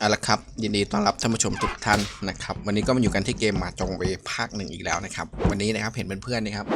เอาละครับยินดีต้อนรับท่านผู้ชมทุกท่านนะครับวันนี้ก็มาอยู่กันที่เกมหมาจงเวภาคหนึ่งอีกแล้วนะครับ วันนี้นะครับเห็นเพื่อนๆนะครับ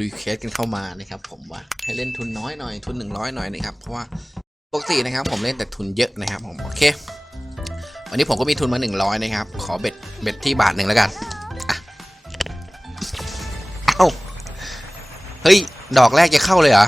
รีเควสกันเข้ามานะครับ ผมว่าให้เล่นทุนน้อยหน่อยทุนหนึ่งร้อยหน่อยนะครับเพราะว่าปกตินะครับผมเล่นแต่ทุนเยอะนะครับผมโอเค วันนี้ผมก็มีทุนมาหนึ่งร้อยนะครับ ขอเบ็ดเบ็ดที่บาทหนึ่งแล้วกันเอ้าเฮ้ยดอกแรกจะเข้าเลยเหรอ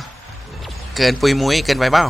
เกินปุยมุ้ยเกินไปเปล่า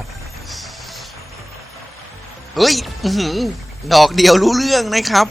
เฮ้ยดอกเดียวรู้เรื่องนะครับ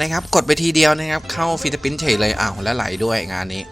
นะครับ กดไปทีเดียวนะครับ เข้าฟิลิปปินส์เฉยเลยอ้าวแล้วไหลด้วยงานนี้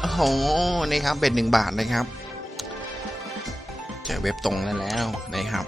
โอ้โหนี่ครับเป็นหนึ่งบาทนะครับเจอเว็บตรงนั้นแล้วนะครับ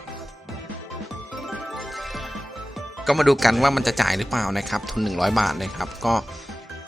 ก็มาดูกันว่ามันจะจ่ายหรือเปล่านะครับ ทุน 100 บาทนะครับ ก็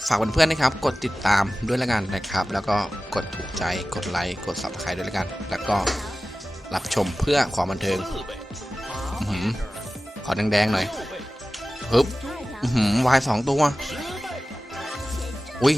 ฝากเพื่อนๆนะครับ กดติดตามด้วยละกันนะครับ แล้วก็กดถูกใจกดไลค์กด subscribe ด้วยละกัน แล้วก็รับชมเพื่อความบันเทิงอื้อหือขอแดงๆหน่อยฮึบหือวายสองตัว อุ้ย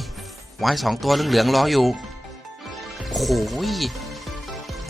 วายสองตัวเหลืองๆรออยู่โอ้โหย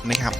นะครับ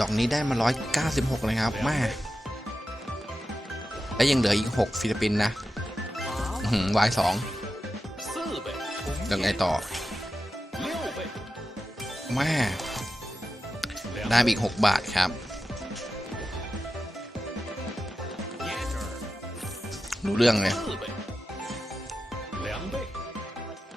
ดอกนี้ได้มา 196เลยครับแม่และยังเหลืออีก 6 ฟิลิปปินส์นะ วายสองยังไงต่อ แม่ได้อีก 6 บาทครับ รู้เรื่องเลย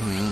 อืม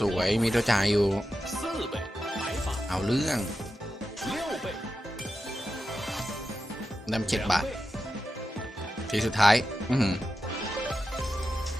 สวยมีตัวจ่ายอยู่าเรื่องนำเจ็ดบาท ทีสุดท้าย อืม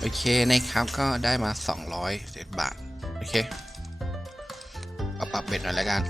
โอเคนะครับก็ได้มา 200เจ็ดบาท โอเค เอาปรับเบ็ดหน่อยแล้วกัน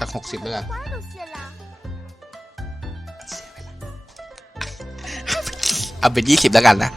สักหกสิบแลยวกันเอาเป็นยี่สิบแล้วกันนะ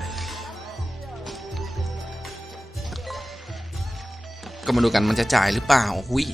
ก็มาดูกันมันจะจ่ายหรือเปล่าหุย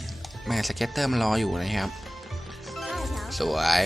แม่สเก็ตเตอร์มันรออยู่นะครับ สวย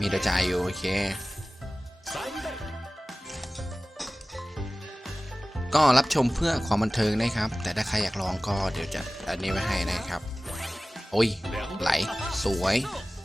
มีตัวจ่ายอยู่ โอเค ก็รับชมเพื่อความบันเทิงนะครับ แต่ถ้าใครอยากลองก็เดี๋ยวจะอันนี้ไว้ให้นะครับ โอ้ย ไหล สวย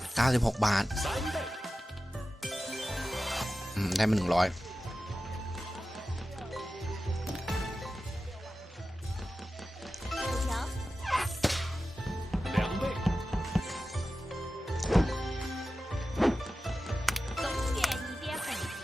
96 บาทอืมได้มาหนึ่งร้อย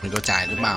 มีตัวจ่ายหรือเปล่า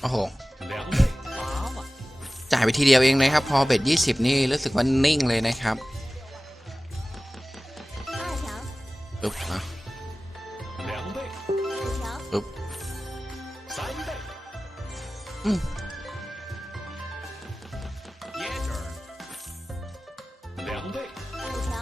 โอ้โห จ่ายไปทีเดียวเองนะครับ พอเบ็ด20 นี่รู้สึกว่านิ่งเลยนะครับปึ๊บอะปึ๊บ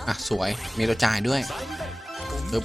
อะ สวย มีตัวจ่ายด้วยปึ๊บ，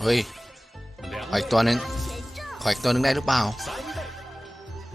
เฮ้ยขออีกตัวหนึ่งขออีกตัวหนึ่งได้หรือเปล่า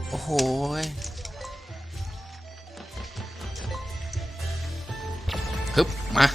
โอ้โหฮึบมา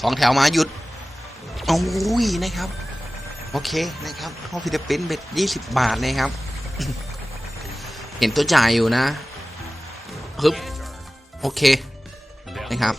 สองแถวมาหยุด โอ้ยนะครับ โอเคนะครับเข้าฟิลิปปินส์เบ็ดยี่สิบบาทนะครับ เห็นตัวจ่ายอยู่นะฮึบโอเคนะครับ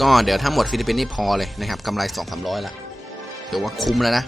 ก็เดี๋ยวถ้าหมดฟิลิปปินส์นี่พอเลยนะครับกำไรสองสามร้อยละเดี๋ยวว่าคุ้มแล้วนะ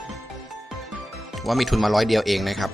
ว่ามีทุนมาร้อยเดียวเองนะครับ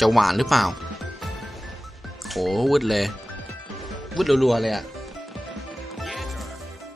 จะหวานหรือเปล่าโหวุดเลย วุดรัวๆเลยอะ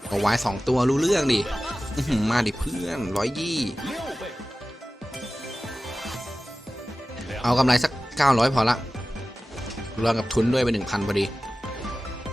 เอาไว้สองตัวรู้เรื่องดิมาดิเพื่อนร้อยยี่ เอากำไรสักเก้าร้อยพอละรวมกับทุนด้วยไปหนึ่งพันพอดี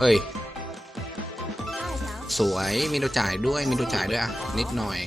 เอ้ย，สวยมีตัวจ่ายด้วยมีตัวจ่ายด้วยอะนิดหน่อย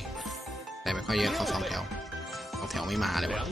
แต่ไม่ค่อยเยอะเขาสองแถวสองแถวไม่มาเลยวะ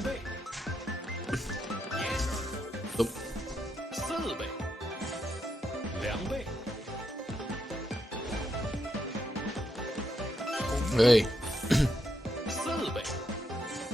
เฮ้ย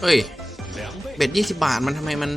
เฮ้ย เบ็ดยี่สิบาทมันทำไมมัน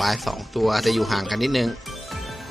วายสองตัวจะอยู่ห่างกันนิดนึง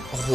โอ้โห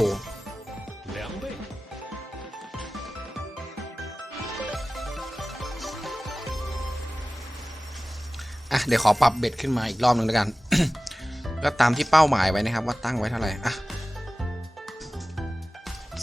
อะเดี๋ยวขอปรับเบ็ดขึ้นมาอีกรอบหนึ่งแล้วกัน ก็ตามที่เป้าหมายไว้นะครับ ว่าตั้งไว้เท่าไหร่ อะ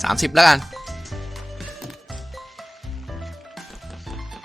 สามสิบแล้วกัน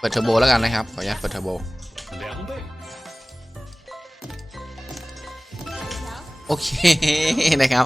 เปิดเทอร์โบแล้วกันนะครับ ขออนุญาตเปิดเทอร์โบโอเคนะครับ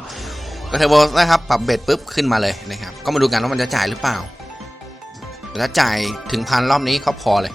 เปิดเทอร์โบนะครับ ปรับเบ็ดปุ๊บขึ้นมาเลยนะครับ ก็มาดูกันว่ามันจะจ่ายหรือเปล่าถ้าจ่ายถึงพันรอบนี้เขาพอเลย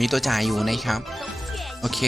มีตัวจ่ายอยู่นะครับ โอเค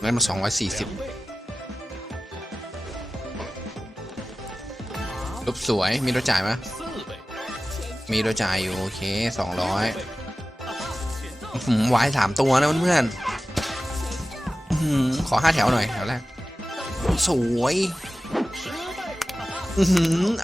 เงินมา240ร้อยสี่สิบ รูปสวยมีรถจ่ายไหมมีรถจ่ายอยู่ โอเคสองร้อยวายสามตัวนะเพื่อนขอห้าแถวหน่อย แถวแรก สวย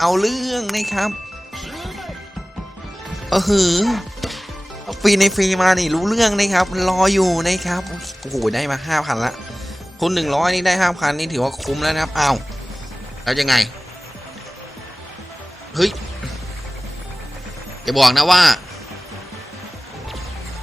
เอาเรื่องนะครับเออหือฟรีในฟรีมานี่รู้เรื่องนะครับ รออยู่นะครับ โอ้โห ได้มาห้าพันละคุณหนึ่งร้อยนี่ได้ห้าพันนี่ถือว่าคุ้มแล้วนะครับ เอาแล้วยังไง อย่าบอกนะว่า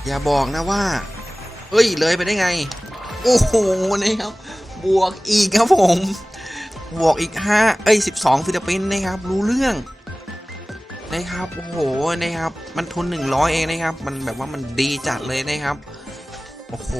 อย่าบอกนะว่าเฮ้ยเลยไปได้ไง โอ้โหนะครับ บวกอีกครับผม บวกอีกห้าเอ้ยสิบสองฟิลิปปินส์นะครับ รู้เรื่องนะครับโอ้โหนะครับ มันทุนหนึ่งร้อยเองนะครับ มันแบบว่ามันดีจัดเลยนะครับโอ้โห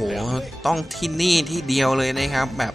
ต้องที่นี่ที่เดียวเลยนะครับ แบบ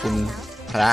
คุณพระ，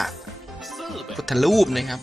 พุทธรูปนะครับ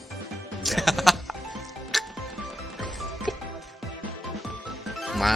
มา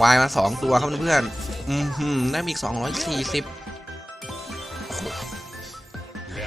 วายมาสองตัวครับเพื่อนอืมหืมได้อีสองร้อยสี่สิบ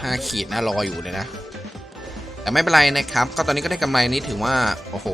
ห้าขีดนะรออยู่เลยนะ แต่ไม่เป็นไรนะครับ ก็ตอนนี้ก็ได้กำไรนี้ถือว่า โอ้โห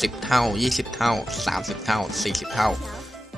สิบเท่ายี่สิบเท่าสามสิบเท่าสี่สิบเท่า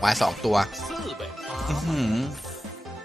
วายสองตัว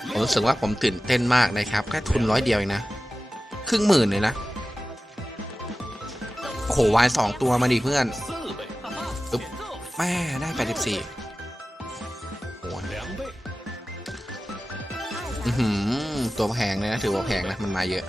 ผมรู้สึกว่าผมตื่นเต้นมากนะครับ แค่ทุนร้อยเดียวเองนะ ครึ่งหมื่นเลยนะโขวายสองตัวมาดิเพื่อน แม่ได้ 84โอ้โยตัวแพงเลยนะ ถือว่าแพงนะ มันมาเยอะ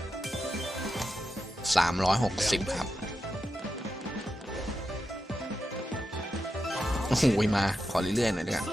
360 ครับ โอ้โหมา ขอเรื่อยๆหน่อยดีกวยกัน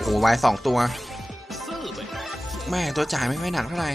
โอ้วายสองตัว แม่ตัวจ่ายไม่ค่อยหนักเท่าไหร่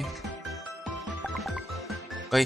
เฮ้ย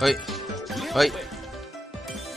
เฮ้ย เฮ้ย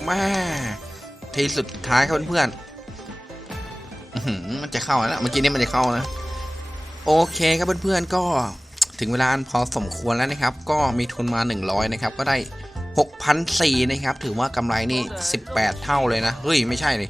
มาทีสุดท้ายครับเพื่อนมันจะเข้าแล้วเมื่อกี้นี้มันจะเข้านะโอเคครับเพื่อนๆก็ถึงเวลาพอสมควรแล้วนะครับ ก็มีทุนมา 100 นะครับ ก็ได้ 6,004นะครับ ถือว่ากำไรนี่ 18 เท่าเลยนะ เฮ้ย ไม่ใช่เลย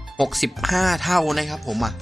65 เท่านะครับผมอะ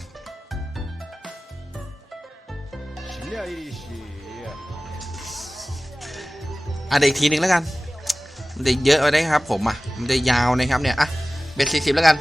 อะเดี๋ยวอีกทีหนึ่งแล้วกัน มันจะเยอะไปด้ครับ ผมอะ มันจะยาวนะครับเนี่ย อะ เบ็ดสี่สิบแล้วกัน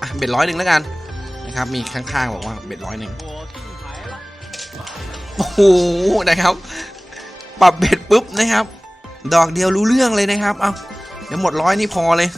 อะ เบ็ดร้อยหนึ่งแล้วกันนะครับ มีข้างๆบอกว่าเบ็ดร้อยหนึ่งโอ้โห นะครับ ปรับเบ็ดปุ๊บนะครับ ดอกเดียวรู้เรื่องเลยนะครับ เอาเดี๋ยวหมดร้อยนี่พอเลย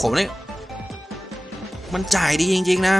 ผมนี่มันจ่ายดีจริง ๆ นะ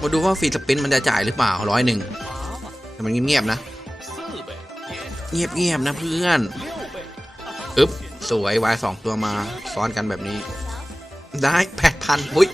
มาดูว่าฟีดสปินมันจะจ่ายหรือเปล่าร้อยหนึ่งแต่มันเงียบๆนะ เงียบๆนะเพื่อนอึ๊บสวยวายสองตัวมาซ้อนกันแบบนี้ ได้แปดพันอุ้ย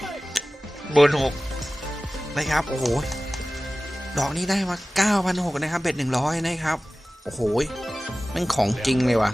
บอร์หกนะครับ โอ้โห ดอกนี้ได้มาเก้าพันหกนะครับ เบ็ดหนึ่งร้อยนะครับ โอ้โหมันของจริงเลยวะ่ะ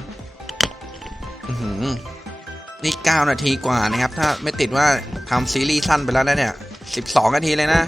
นี่เก้านาทีกว่านะครับ ถ้าไม่ติดว่าทำซีรีส์สั้นไปแล้วนะเนี่ยสิบสองนาทีเลยนะ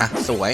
อะ สวย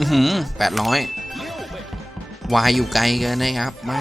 อือแปดร้อย วายอยู่ไกลเกินนะครับมา，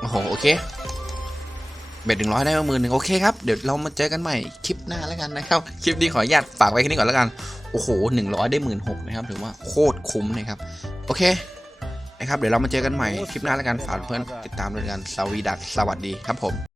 โอ้โหโอเคเบ็ดหนึ่งร้อยได้มาหมื่นหนึ่งโอเคครับ เดี๋ยวเรามาเจอกันใหม่คลิปหน้าแล้วกันนะครับ คลิปนี้ขออนุญาตฝากไว้แค่นี้ก่อนแล้วกัน โอ้โหหนึ่งร้อยได้หมื่นหกนะครับถือว่าโคตรคุ้มนะครับ โอเคนะครับ เดี๋ยวเรามาเจอกันใหม่คลิปหน้าแล้วกันฝากเพื่อนติดตามด้วยกันสวีดัสสวัสดีครับผม